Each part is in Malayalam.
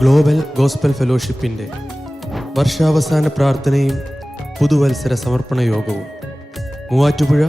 ഗ്ലോബൽ ഗോസ്പൽ ഫെലോഷിപ്പിന്റെ വർഷാവസാന പ്രാർത്ഥനയും പുതുവത്സര സമർപ്പണ യോഗവും. മൂവാറ്റുപുഴ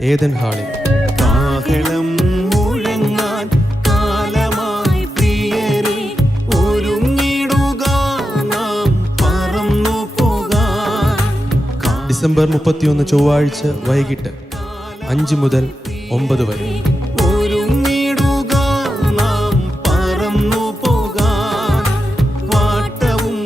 ഏതൻ ഹാളിൽ. കാഹളം മുഴങ്ങാൻ കാലമായി പ്രിയരെ ഒരുങ്ങിടുക നാം പറന്നു ഡിസംബർ മുപ്പത്തിയൊന്ന് ചൊവ്വാഴ്ച വൈകിട്ട് അഞ്ച് മുതൽ ഒമ്പത് വരെ.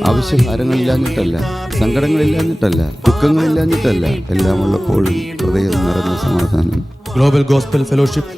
ആവശ്യഭാരങ്ങളില്ലാഞ്ഞിട്ടല്ല സങ്കടങ്ങളില്ലാഞ്ഞിട്ടല്ല ദുഃഖങ്ങളില്ലാഞ്ഞിട്ടല്ല എല്ലാം ഉള്ളപ്പോഴും ഹൃദയം നിറഞ്ഞ സമാധാനം. ഗ്ലോബൽ ഗോസ്ബൽ ഫെലോഷിപ്പ്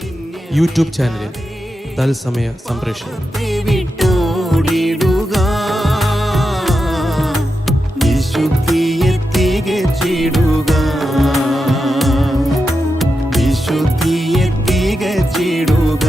യൂട്യൂബ് ചാനലിൽ തത്സമയ സംപ്രേഷണം. വിശുദ്ധിയെ തികച്ചിടുക. വിശുദ്ധിയെ തികച്ചിടുക.